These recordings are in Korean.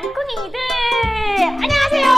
땅콩이들 안녕하세요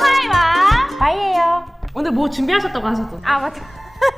하이와 바이예요 오늘 뭐 준비하셨다고 하셨던데? 아 맞다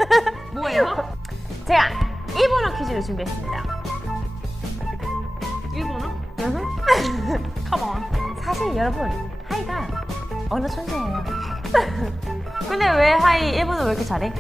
뭐예요? 제가 일본어 퀴즈를 준비했습니다 일본어? 컴온. 사실 여러분 하이가 언어 천재예요 근데 왜 하이 일본어 왜 이렇게 잘해?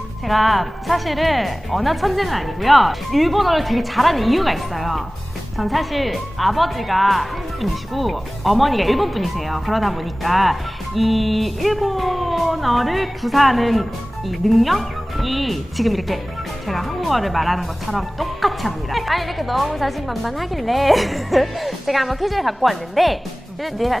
제가 사실은 언어 천재는 아니고요. 일본어를 되게 잘하는 이유가 있어요. 전 사실 아버지가 한국 분이시고 어머니가 일본 분이세요. 그러다 보니까 이 일본어를 구사하는 이 능력이 지금 이렇게 제가 한국어를 말하는 것처럼 똑같이 합니다. 아니 이렇게 너무 자신만만하길래 제가 한번 퀴즈를 갖고 왔는데 근데 내가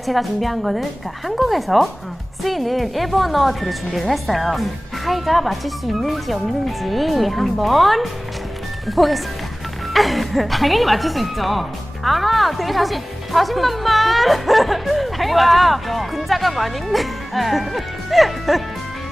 제가 준비한 거는 그러니까 한국에서 응. 쓰이는 일본어들을 준비를 했어요. 하이가 맞출 수 있는지 없는지 한번 보겠습니다. 당연히 맞출 수 있죠. 아, 되게 자신 자신만만. 당연히 맞출 수 있죠. 근자가 많이 있네. 네.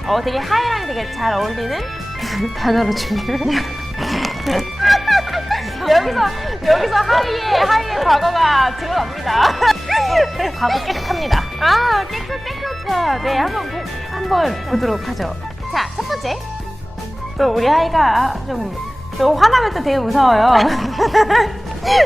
어, 되게 하이랑 되게 잘 어울리는 단어로 준비를. 여기서 여기서 하이의 하이의 과거가 드러납니다. 과거 깨끗합니다. 아 깨끗 깨끗하. 네 한번 보, 한번 보도록 하죠. 자 첫 번째. 또 우리 하이가 좀 또 화나면 또 되게 무서워요.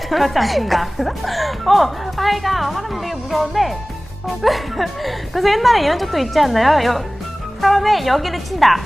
그렇지 않습니다. 어 하이가 화나면 되게 무서운데. 어, 그, 그래서 옛날에 이런 적도 있지 않나요? 여, 사람의 여기를 친다.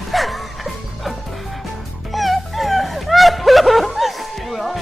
뭐야?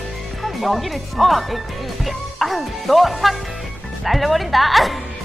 여기를 어, 친다. 이, 이, 아유, 너싹 날려버린다.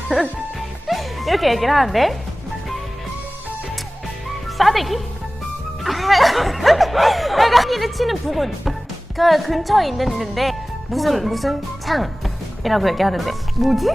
이렇게 얘기를 하는데. 싸대기? 내 가 하기를 치는 부근. 그 근처에 있는데 무슨. 무슨 창이라고 얘기하는데. 뭐지?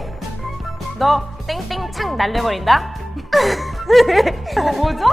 너 땡땡 창 날려버린다. 뭐, 뭐죠?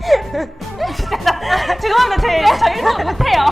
죄송합니다. 제, 저 일본어 못해요.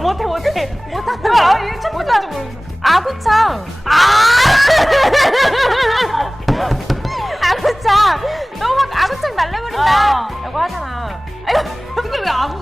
못해, 못해. 못하는 아, 이거 첫 번째인지 모르겠어. 아구창. 아구창. 너 막 아구창 날려버린다. 어. 라고 하잖아.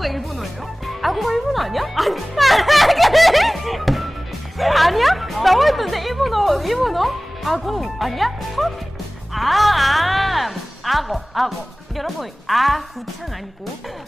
아구가 일본어예요? 아구가 일본어 아니야? 아니. 아니야? 나와 있던데 일본어 일본어? 아구 아니야? 턱? 아, 아, 악어, 악어. 여러분 아구창 아니고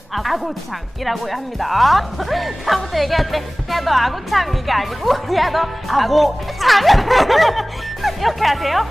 아고창이라고 합니다. 다음부터 얘기할 때 야 너 아구창 이게 아니고 야 너 아고창 이렇게 하세요.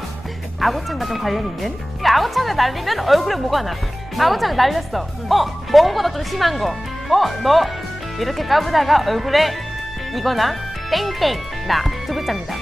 아구창과 좀 관련 있는? 이 아구창을 날리면 얼굴에 뭐가 나? 아구창 날렸어. 어 먹은 거보다 좀 심한 거. 어 너 이렇게 까부다가 얼굴에 이거나 땡땡 나 두 글자입니다.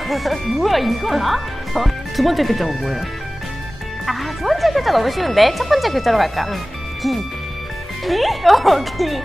뭐야, 이거나? 어? 두 번째 글자가 뭐예요? 아, 두 번째 글자 너무 쉬운데? 첫 번째 글자로 갈까? 기. 기? 어, 기.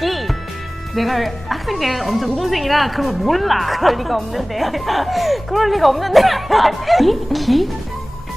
기. 내가 학생 때 엄청 고등생이라 그런 걸 몰라. 그럴 리가 없는데. 그럴 리가 없는데. 기? 기?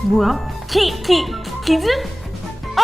뭐야? 기, 기, 기즈? 어,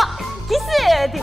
기스! 네.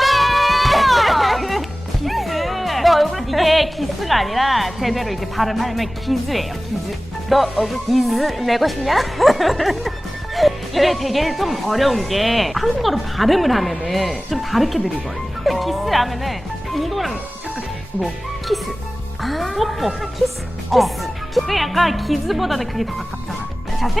기스가 아니라 제대로 이제 발음하면 기즈예요, 기즈. 너 얼굴 기스 내고 싶냐? 이게 되게 좀 어려운 게 한국어로 발음을 하면은 좀 다르게 들리거든요. 기스 하면은 이거랑 잠깐 뭐 키스, 아, 뽀뽀. 키스. 어. 키스. 그게 약간 기즈보다는 그게 더 가깝잖아. 자세?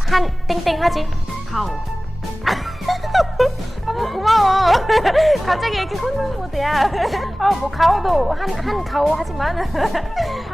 한 땡땡 하지? 가오. 아, 뭐 고마워. 갑자기 이렇게 훈훈 모드야. 아, 뭐 가오도 한, 한 가오 하지만.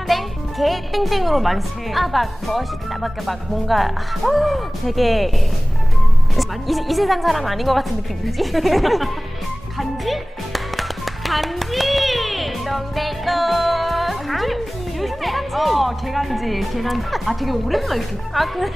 땡? 개 땡땡으로. 개. 아, 막 멋있다. 막, 막 뭔가 아, 되게 이, 이 세상 사람 아닌 것 같은 느낌이지. 간지? 간지! 땡땡동. 요즘, 요즘에 어, 개간지, 개간지. 아, 되게 오랜만에 이렇게. 아, 그래?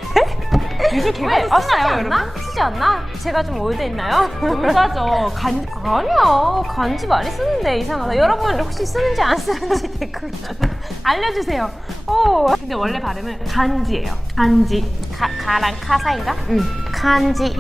요즘 개간지 아, 쓰나요, 여러분? 않나? 쓰지 않나? 제가 좀 올드했나요? 올드하죠. 간지. 아니야 간지 많이 쓰는데 이상하다 여러분 혹시 쓰는지 안 쓰는지 댓글로 좀 알려주세요 오 근데 원래 발음은 간지예요. 간지. 가, 가랑 카사인가? 응. 간지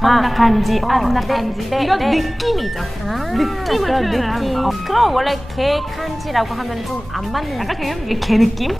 안나 간지, 어, 안나 네, 간지. 네, 이런 네. 느낌이죠. 아, 느낌을 그런 표현을 하는 거. 어. 그럼 원래 개 간지라고 하면 좀 안 맞는 약간 그냥 이게 개 느낌?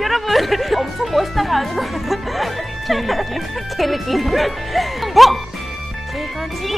여러분 엄청 멋있다가 아니고 개 느낌? 개 느낌 어? 개 간지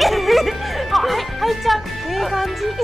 어, 할- 활짝 개 간지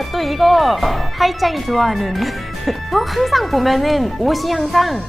아 또 이거 하이짱이 좋아하는. 어, 항상 보면은 옷이 항상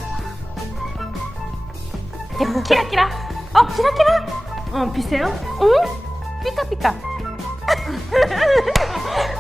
키라키라. 어, 키라키라? 어 비슷해요? 응? 삐까삐까.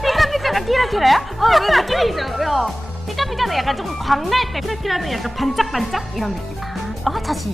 삐까삐까가 키라키라야? 어 왜 느낌이죠? 야 피카피카는 약간 조금 광날 때 키라키라는 약간 반짝반짝 이런 느낌. 아, 다시.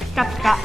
피카피카.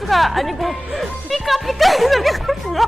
피카츄가 아니고, 피카피카에서 피카츄야?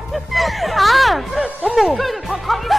아, 어머. 그래도 거, 거기서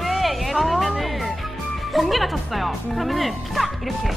왜 예를 들면은 번개가 쳤어요. 그러면은 피카 이렇게.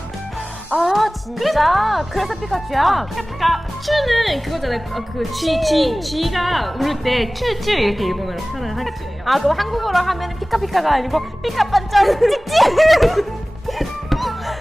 아, 진짜? 그래서 피카츄야? 피카피카 추는 그거잖아요. 어, 그 G G G가 울을 때 추 추 이렇게 일본어로 하는 하겠예요. 아, 그럼 한국어로 하면 피카피카가 아니고, 피카반짝 찍찍!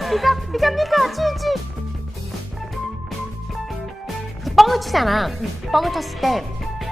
피카, 피카 피카, 찌찌! 뻥을 치잖아. 뻥을 쳤을 때,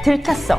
들켰어.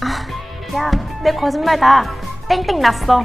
아, 야, 내 거짓말 다 땡땡 났어.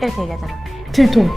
이렇게 얘기하잖아. 들통.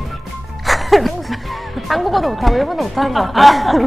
한국어도 못하고 일본어 못하는 것 같아.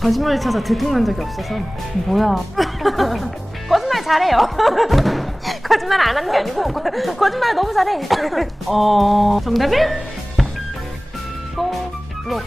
거짓말을 쳐서 들통 난 적이 없어서. 뭐야? 거짓말 잘해요. 거짓말 안 하는 게 아니고 거- 거짓말 너무 잘해. 어 정답은 뽀록.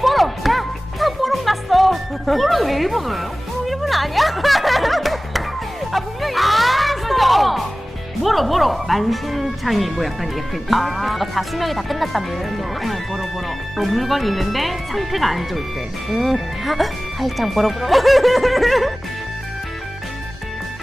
뽀록. 야, 다 뽀록 났어. 뽀로는 왜 일본어예요? 어, 일본 아니야? 아 분명히. 아, 그죠? 뭐로 뭐로 만신창이 뭐 약간 약간 아, 다 수명이 다 끝났다 뭐 이런 거. 네, 뭐로 뭐로 뭐 물건이 있는데 상태가 안 좋을 때 음, 하, 하이짱 보러 보러.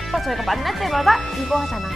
오빠 저희가 만날 때마다 이거 하잖아.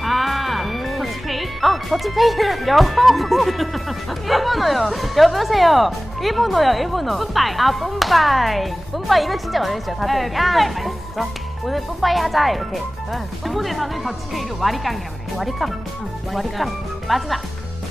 아, 음. 터치페이? 아, 더치페이는 영어. 일본어요. 여보세요. 일본어요, 일본어. 뿜빠이. 아, 뿜빠이. 뿜빠이 이거 진짜 많이 했죠, 다들. 네, 야, 뿜빠이 많이 저, 오늘 뿜빠이 하자, 이렇게. 응. 일본에서는 더치페이를 와리깡이라고 그래요. 와리깡. 응, 와리깡. 마지막.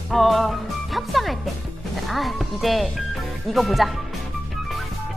어, 협상할 때. 아, 이제 이거 보자.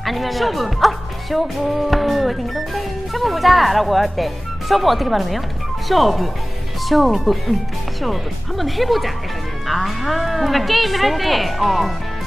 아니면 쇼부. 아, 쇼부. 딩동댕. 쇼부 보자. 라고 할 때. 쇼부 어떻게 발음해요? 쇼브. 쇼부. 응. 쇼브. 한번 해보자. 약간. 아하. 뭔가 게임을 할 때, 쇼부. 어, 응.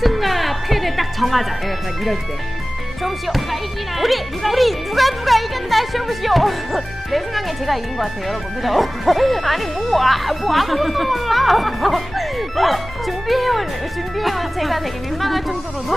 승과 패를 딱 정하자. 약간 이럴 때. 쇼부시오. 누가 이기나? 우리 누가 우리 누가 누가 이겼나 쇼부시오. 내 생각에 제가 이긴 것 같아요, 여러분. 그죠? 아니 뭐, 아, 뭐 아무것도 몰라. 뭐, 준비해온 준비해온 제가 되게 민망할 정도로도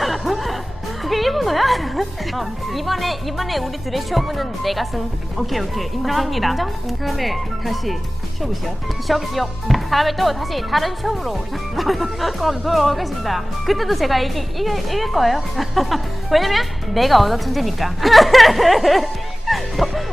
그게 일본어야? 어, 이번에 이번에 우리 둘의 쇼부는 내가 승. 오케이, 오케이. 인정합니다. 인정? 다음에 다시 쇼부시요. 쇼부시오. 다음에 또 다시 다른 쇼부로 그럼 돌아오겠습니다. 그때도 제가 이기, 이길, 이길 거예요. 왜냐면 내가 언어 천재니까.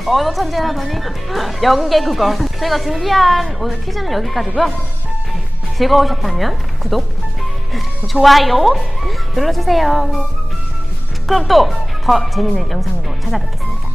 언어 천재 하더니 연계 국어. 저희가 준비한 오늘 퀴즈는 여기까지고요. 즐거우셨다면 구독, 좋아요 눌러주세요. 그럼 또 더 재밌는 영상으로 찾아뵙겠습니다.